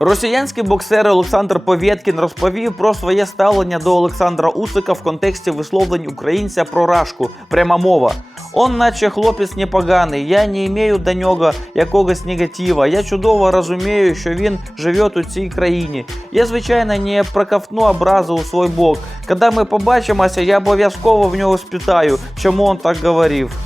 Росіянський боксер Олександр Повєткін розповів про своє ставлення до Олександра Усика в контексті висловлень українця про рашку. Пряма мова. Он, наче хлопець непоганий, я не маю до нього якогось негатива. Я чудово розумію, що він живе у цій країні. Я, звичайно, не проковтну образу у свій бок. Коли ми побачимося, я обов'язково в нього спитаю, чому він так говорив.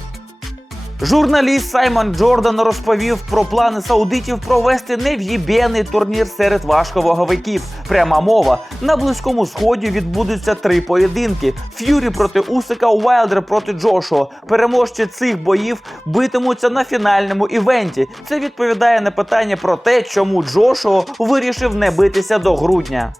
Журналіст Саймон Джордан розповів про плани саудитів провести нев'єбєний турнір серед важковаговиків. Пряма мова. На близькому сході відбудуться три поєдинки: Ф'юрі проти Усика, Уайлдер проти Джошуа. Переможці цих боїв битимуться на фінальному івенті. Це відповідає на питання про те, чому Джошуа вирішив не битися до грудня.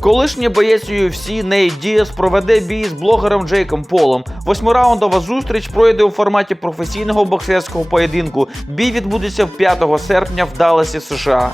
Колишній боєць UFC Ней Діас проведе бій з блогером Джейком Полом. Восьмираундова зустріч пройде у форматі професійного боксерського поєдинку. Бій відбудеться 5 серпня в Далласі, США.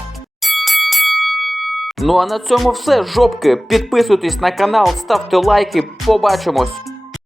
Ну а на цьому все, жопки. Підписуйтесь на канал, ставте лайки. Побачимось.